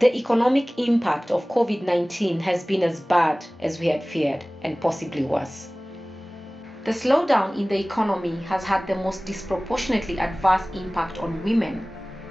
the economic impact of COVID 19 has been as bad as we had feared and possibly worse. The slowdown in the economy has had the most disproportionately adverse impact on women,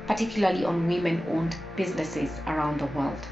particularly on women owned businesses around the world.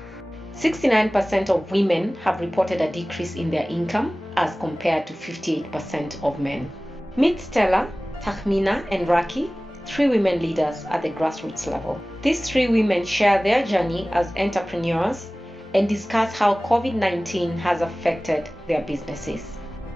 69% of women have reported a decrease in their income as compared to 58% of men. Meet Stella, Tahmina, and Rakhi, three women leaders at the grassroots level. These three women share their journey as entrepreneurs and discuss how COVID 19 has affected their businesses.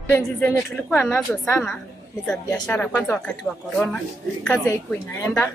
Challenges zenye tulikuwa nazo sana ni za biashara. Kwanza wakati wa corona, kazi haikuwa inaenda,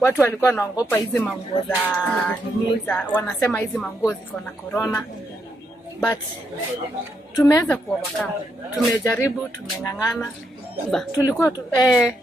watu walikuwa wanaogopa hizi manguo za nini, za wanasema hizi manguo ziko na corona, but tumeweza kuovercome, tumejaribu, tumeng'ang'ana. Tulikuwa tu, eh,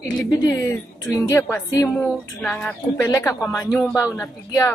ilibidi tuingie kwa simu, tuna kupeleka kwa manyumba, unapigia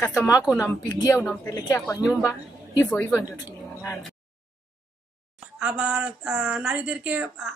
customer wako, unampigia, unampelekea kwa nyumba, hivyo hivyo ndio tuling'ang'ana. আবার নারীদেরকে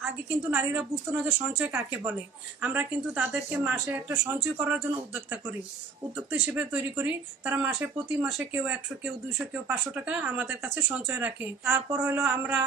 আগে কিন্তু নারীরা বুঝতো না যে সঞ্চয় কাকে বলে। আমরা কিন্তু তাদেরকে মাসে একটা সঞ্চয় করার জন্য উদ্যোক্তা করি। উদ্যোক্তা হিসেবে তৈরি করি। তারা মাসে প্রতি মাসে কেউ একশো কেউ দুইশো কেউ পাঁচশো টাকা আমাদের কাছে সঞ্চয় রাখে। তারপর হলো আমরা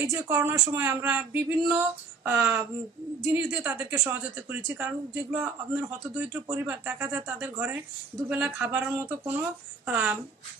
এই যে করোনার সময় আমরা বিভিন্ন জিনিস দিয়ে তাদেরকে সহযোগিতা করেছি, কারণ যেগুলো আপনার হতদরিদ্র পরিবার, দেখা যায় তাদের ঘরে দুবেলা খাবারের মতো কোনো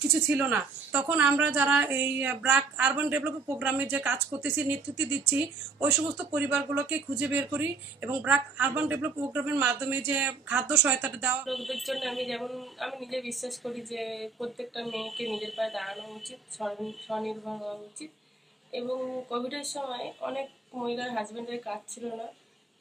কিছু ছিল না। তখন আমরা যারা এই ব্রাক আরবান ডেভেলপমেন্ট প্রোগ্রামে যে কাজ করতেছি, নেতৃত্ব দিচ্ছি, ওই সমস্ত পরিবারগুলোকে খুঁজে বের করি এবং ব্রাক আরবান ডেভেলপমেন্ট প্রোগ্রামের মাধ্যমে যে খাদ্য সহায়তাটা দেওয়া লোকদের জন্য আমি যেমন, আমি নিজে বিশ্বাস করি যে প্রত্যেকটা মেয়েকে নিজের পায়ে দাঁড়ানো উচিত, স্বনির্ভর হওয়া উচিত। এবং কোভিডের সময় অনেক মহিলার হাজব্যান্ডের কাজ ছিল না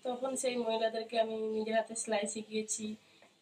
তখন সেই মহিলাদেরকে আমি নিজের হাতে সেলাই শিখিয়েছি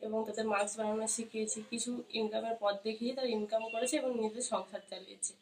এবং তাদের মাস্ক বানানো শিখিয়েছি কিছু ইনকামের পথ দেখিয়ে তারা ইনকাম করেছে এবং নিজেদের সংসার চালিয়েছে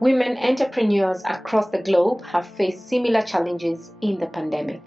Women entrepreneurs across the globe have faced similar challenges in the pandemic.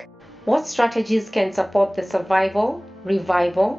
What strategies can support the survival, revival,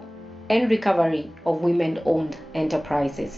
and recovery of women owned enterprises?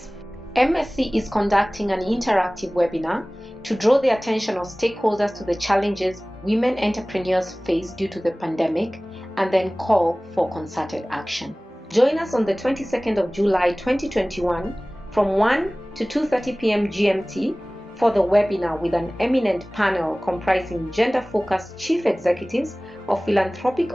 MSC is conducting an interactive webinar to draw the attention of stakeholders to the challenges women entrepreneurs face due to the pandemic and then call for concerted action. Join us on the 22nd of July 2021 from 1 to 2:30 p.m. GMT for the webinar with an eminent panel comprising gender-focused chief executives of philanthropic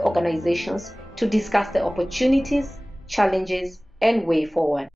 organizations to discuss the opportunities, challenges, and way forward.